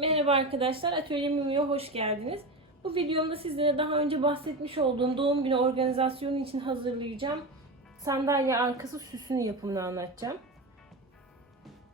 Merhaba arkadaşlar, Atölye Mimi'ye hoş geldiniz. Bu videomda sizlere daha önce bahsetmiş olduğum doğum günü organizasyonu için hazırlayacağım sandalye arkası süsünü yapımını anlatacağım.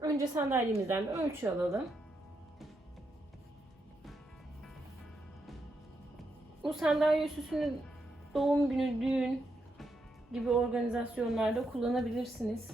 Önce sandalyemizden bir ölçü alalım. Bu sandalye süsünü doğum günü, düğün gibi organizasyonlarda kullanabilirsiniz.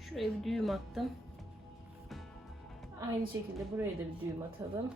Şuraya bir düğüm attım. Aynı şekilde buraya da bir düğüm atalım.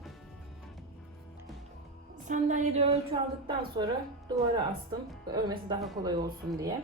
Sandalyede ölçü aldıktan sonra duvara astım. Örmesi daha kolay olsun diye.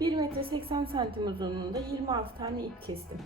1 metre 80 santim uzunluğunda 26 tane ip kestim.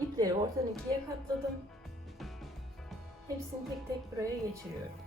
İpleri ortadan ikiye katladım. Hepsini tek tek buraya geçiriyorum.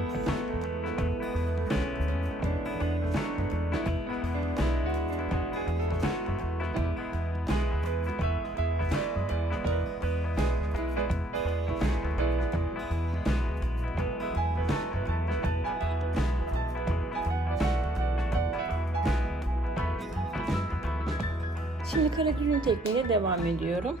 Şimdi karekülün tekniğiyle devam ediyorum.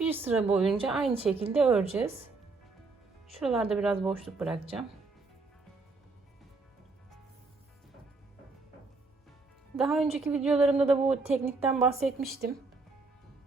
Bir sıra boyunca aynı şekilde öreceğiz. Şuralarda biraz boşluk bırakacağım. Daha önceki videolarımda da bu teknikten bahsetmiştim.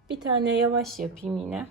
Bir tane yavaş yapayım yine.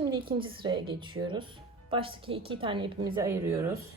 Şimdi ikinci sıraya geçiyoruz. Baştaki iki tane ipimizi ayırıyoruz.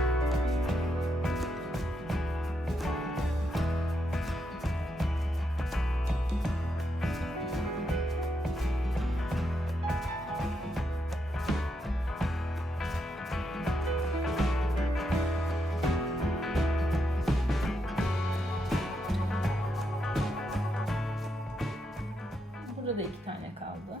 Kaldı.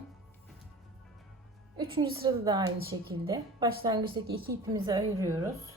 Üçüncü sırada da aynı şekilde. Başlangıçtaki iki ipimizi ayırıyoruz.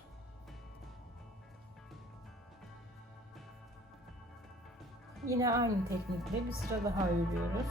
Yine aynı teknikle bir sıra daha örüyoruz.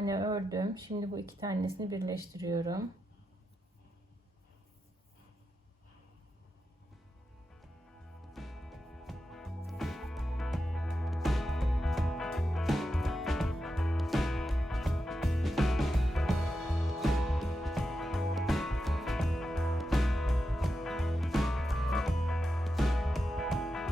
Tane ördüm. Şimdi bu iki tanesini birleştiriyorum.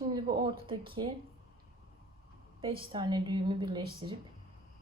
Şimdi bu ortadaki 5 tane düğümü birleştirip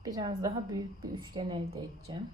biraz daha büyük bir üçgen elde edeceğim.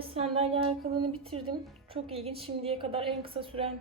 Evet sandalye arkalığını bitirdim. Çok ilginç. Şimdiye kadar en kısa süren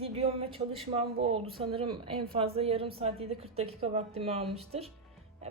videom ve çalışmam bu oldu. Sanırım en fazla yarım saat ya da 40 dakika vaktimi almıştır.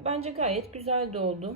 Bence gayet güzel de oldu.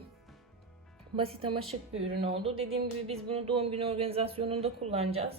Basit ama şık bir ürün oldu. Dediğim gibi biz bunu doğum günü organizasyonunda kullanacağız.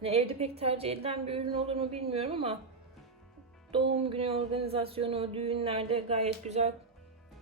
Hani evde pek tercih edilen bir ürün olur mu bilmiyorum ama doğum günü organizasyonu, düğünlerde gayet güzel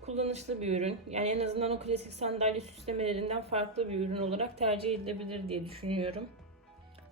kullanışlı bir ürün. Yani en azından o klasik sandalye süslemelerinden farklı bir ürün olarak tercih edilebilir diye düşünüyorum.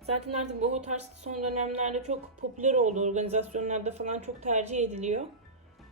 Zaten artık bu tarz son dönemlerde çok popüler oldu. Organizasyonlarda falan çok tercih ediliyor.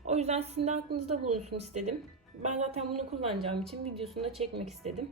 O yüzden sizin de aklınızda bulunsun istedim. Ben zaten bunu kullanacağım için videosunu da çekmek istedim.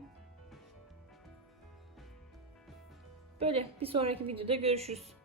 Böyle bir sonraki videoda görüşürüz.